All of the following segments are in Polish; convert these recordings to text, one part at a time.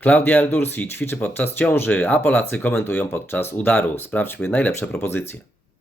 Klaudia Eldursi ćwiczy podczas ciąży, a Polacy komentują podczas udaru. Sprawdźmy najlepsze propozycje.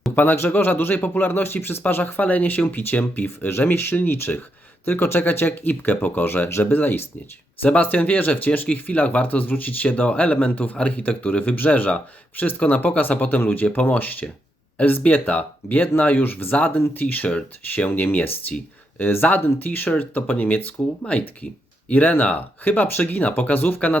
U pana Grzegorza dużej popularności przysparza chwalenie się piciem piw rzemieślniczych. Tylko czekać jak ipkę pokorze, żeby zaistnieć. Sebastian wie, że w ciężkich chwilach warto zwrócić się do elementów architektury wybrzeża. Wszystko na pokaz, a potem ludzie po moście. Elżbieta, biedna już w zaden t-shirt się nie mieści. Y, Zaden t-shirt to po niemiecku majtki. Irena, chyba przegina, pokazówka na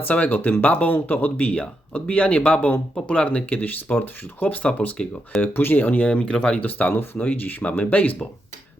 całego, tym babą to odbija. Odbijanie babą, popularny kiedyś sport wśród chłopstwa polskiego. Y, Później oni emigrowali do Stanów, no i dziś mamy baseball.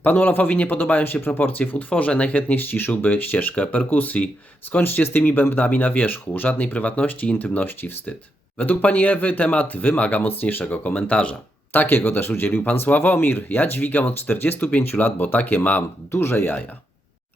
Panu Olafowi nie podobają się proporcje w utworze, najchętniej ściszyłby ścieżkę perkusji. Skończcie z tymi bębnami na wierzchu, żadnej prywatności, intymności, wstyd. Według pani Ewy temat wymaga mocniejszego komentarza. Takiego też udzielił pan Sławomir. Ja dźwigam od 45 lat, bo takie mam duże jaja.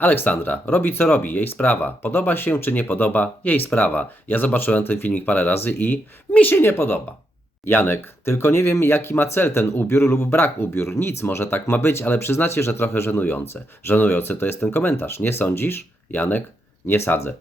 Aleksandra, robi co robi, jej sprawa. Podoba się czy nie podoba, jej sprawa. Ja zobaczyłem ten filmik parę razy i mi się nie podoba. Janek, tylko nie wiem jaki ma cel ten ubiór lub brak ubiór. Nic może tak ma być, ale przyznacie, że trochę żenujące. Żenujący to jest ten komentarz, nie sądzisz? Janek, nie sadzę.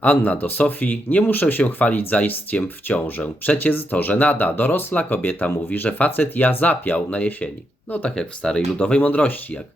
Anna do Sofii, nie muszę się chwalić zaistciem w ciążę. Przecież to żenada. Dorosła kobieta mówi, że facet ja zapiał na jesieni. No tak jak w starej ludowej mądrości, jak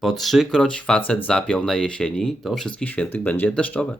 po trzykroć facet zapiał na jesieni, to wszystkich świętych będzie deszczowe.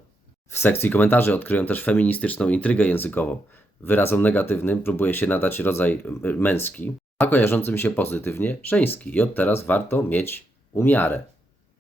W sekcji komentarzy odkryłem też feministyczną intrygę językową. Wyrazom negatywnym próbuje się nadać rodzaj m- męski, a kojarzącym się pozytywnie żeński. I od teraz warto mieć umiarę.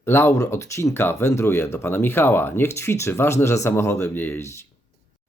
Laur odcinka wędruje do pana Michała. Niech ćwiczy, ważne, że samochodem nie jeździ.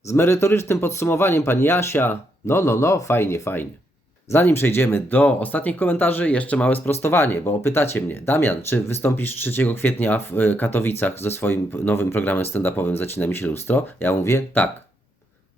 Z merytorycznym podsumowaniem pani Jasia. No, no, no, fajnie, fajnie. Zanim przejdziemy do ostatnich komentarzy, jeszcze małe sprostowanie, bo pytacie mnie, Damian, czy wystąpisz 3 kwietnia w y, Katowicach ze swoim nowym programem stand-upowym Zacina mi się lustro? Ja mówię, tak.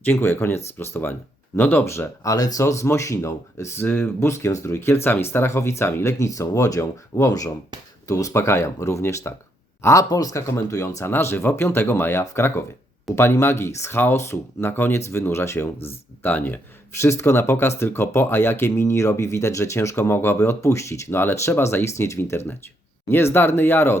Dziękuję, koniec sprostowania. No dobrze, ale co z Mosiną, z Buskiem Zdrój, Kielcami, Starachowicami, Legnicą, Łodzią, Łomżą? Tu uspokajam, również tak. A Polska komentująca na żywo 5 maja w Krakowie. U pani Magii z chaosu na koniec wynurza się zdanie. Wszystko na pokaz, tylko po, a jakie mini robi widać, że ciężko mogłaby odpuścić, no ale trzeba zaistnieć w internecie. Niezdarny Jaro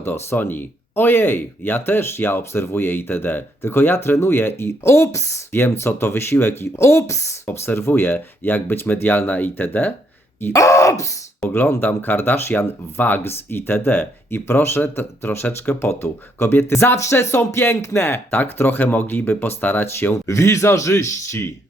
do Sony. Ojej, ja też ja obserwuję itd. Tylko ja trenuję i ups! Wiem co to wysiłek i ups! Obserwuję jak być medialna itd. I ups! Oglądam Kardashian Wags itd. I proszę troszeczkę potu. Kobiety zawsze są piękne! Tak trochę mogliby postarać się Wizerzyści!